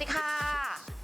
วัสดีค่ะ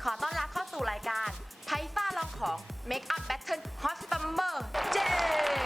ขอต้อนรับเข้าสู่รายการไพซ่าลองของ Make Up Battle Hot Summer เจ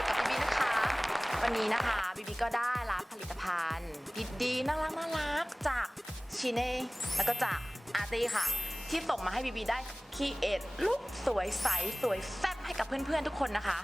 กับบีบีนะคะ วันนี้นะคะบีบีก็ได้รับผลิตภัณฑ์ดีๆน่ารักน่ารักจากชิเน่แล้วก็จากอาร์ตี้ค่ะ ที่ส่งมาให้บีบีได้คีเอทลุคสวยใส สวยแซ่บให้กับเพื่อนๆทุกคนนะคะ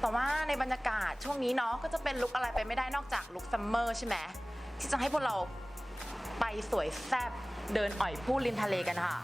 แต่ว่าในบรรยากาศช่วงนี้เนาะก็จะเป็นลุคอะไรไปไม่ได้นอกจากลุคซัมเมอร์ใช่ไหมที่จะให้พวกเราไปสวยแซ่บ เดินอ่อยผู้ริมทะเลกันค่ะ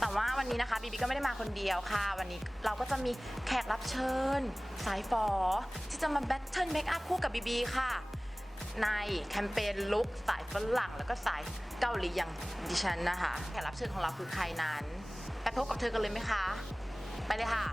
แต่ว่าวันนี้นะคะบีบีก็ไม่ได้มาคนเดียวค่ะ วันนี้เราก็จะมีแขกรับเชิญ สายฝอ ที่จะมาแบทเทิลเมคอัพคู่กับบีบีค่ะ ในแคมเปญลุคสายฝรั่งแล้วก็สายเกาหลีอย่างดิฉันนะคะ แขกรับเชิญของเราคือใครนั้น ไปพบกับเธอกันเลยไหมคะ ไปเลยค่ะ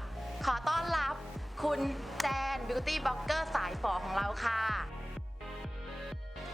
ขอต้อนรับคุณแจนบิวตี้บล็อกเกอร์สายฝอของเราค่ะ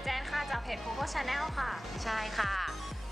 แจนค่ะจากเพจ Coco Channel ค่ะ ใช่ค่ะ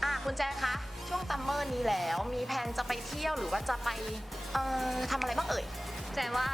อะคุณแจ๊คคะช่วงซัมเมอร์นี้แล้วมีแผนจะไปเที่ยวหรือว่าจะไปเอ่อทำอะไรบ้างเอ่ย แจนว่า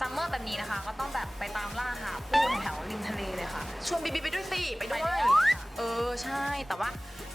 ซัมเมอร์แบบนี้นะคะ ก็ต้องแบบไปตามล่าหาผู้แถวริมทะเลเลยค่ะ ชวนบีบีไปด้วยสิไปด้วไปด้วยย ค่ะเออใช่แต่ว่า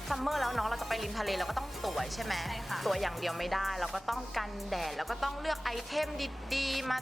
ซัมเมอร์แล้วเนาะเราจะไปริมทะเลเราก็ต้องสวยใช่ไหมใช่ค่ะ สวยอย่างเดียวไม่ได้ เราก็ต้องกันแดดแล้วก็ต้องเลือกไอเทมดีๆมา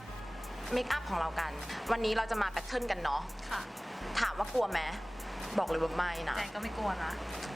เมคอัพของเรากัน วันนี้เราจะมาแพทเทิร์นกันเนาะค่ะ ถามว่ากลัวไหม บอกเลยว่าไม่นะ แจนก็ไม่กลัวนะ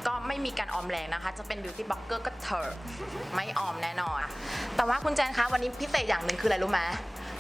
ก็ไม่มีการออมแรงนะคะ จะเป็นบิวตี้บล็อกเกอร์ก็เถอะ ไม่ออมแน่นอน แต่ว่าคุณแจนคะวันนี้พิเศษอย่างหนึ่งคืออะไรรู้ไหม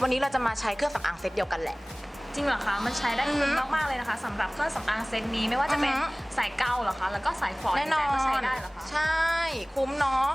วันนี้เราจะมาใช้เครื่องสำอางเซตเดียวกันแหละ จริงเหรอคะ มันใช้ได้อือฮึคุ้มมากๆเลยนะคะสำหรับเครื่องสำอางเซตนี้ไม่ว่าจะเป็นอือฮึ สายเกาเหรอคะ แล้วก็สายฝอยแน่นอแจก็ใช้นได้เหรอคะ ใช่ คุ้มเนาะ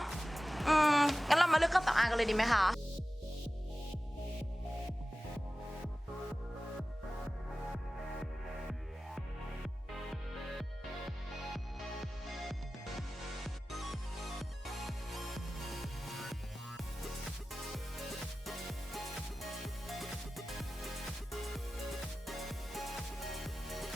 อืม งั้นเรามาเลือกเครื่องสำอางกันเลยดีไหมคะ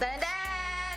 แดนแดน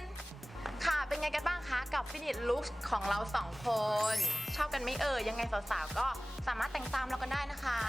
ค่ะเป็นไงกันบ้างคะกับฟินิชลุคของเราสองคน ชอบกันไหม่เอ่ยยังไงสาวๆก็สามารถแต่งตามเรากันได้นะคะ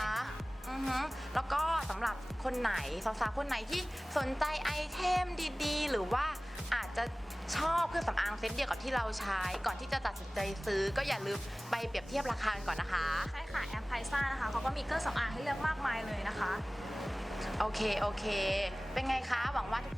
อือฮึแล้วก็สำหรับคนไหนสาวๆคนไหนที่สนใจไอเทมดีๆ หรือว่าอาจจะชอบเครื่องสำอางเซตเดียวกับที่เราใช้ ก่อนที่จะตัดสินใจซื้อ ก็อย่าลืมไปเปรียบเทียบราคากันก่อนนะคะ ใช่ค่ะแอปไพซ่านะคะเขาก็มีเครื่องสำอางให้เลือกมากมายเลยนะคะ โอเค โอเค เป็นไงคะ หวังว่าทุกคนจะชอบ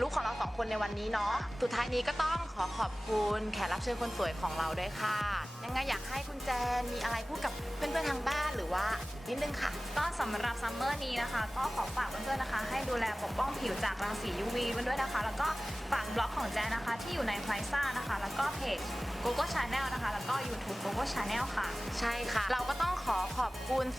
ลุคของเราสองคนในวันนี้เนาะสุดท้ายนี้ก็ต้องขอขอบคุณแขกรับเชิญคนสวยของเราด้วยค่ะ ยังไงอยากให้คุณแจนมีอะไรพูดกับเพื่อนๆทางบ้านหรือว่านิดนึงค่ะ ก็สำหรับซัมเมอร์นี้นะคะ ก็ขอฝากเพื่อนๆนะคะ ให้ดูแลปกป้องผิวจากรังสี UV ไว้ด้วยนะคะ แล้วก็ฝากบล็อกของแจนนะคะ ที่อยู่ในไพซ่านะคะ แล้วก็เพจ Google Channel นะคะ แล้วก็ YouTube Google Channel ค่ะ ใช่ค่ะ เราก็ต้องข อขอบคุณเ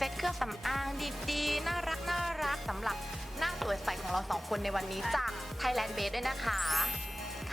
ซ็ตเครื่องสำอางดีๆ น่ารักน่ารักสำหรับหน้าสวยใสของเราสองคนในวันนี้จาก Thailand Base ด้วยนะคะ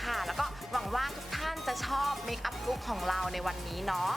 ค่ะ แล้วก็หวังว่าทุกท่านจะชอบเมคอัพลุคของเราในวันนี้เนาะ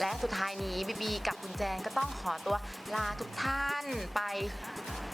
และสุดท้ายนี้บีบีกับคุณแจนก็ต้องขอตัวลาทุกท่านไป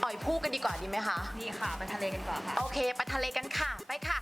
อ่อยผู้กันดีกว่าดีไหมคะ นี่ค่ะ ไปทะเลกันดีกว่อนค่ะ โอเค ไปทะเลกันค่ะ ไปค่ะ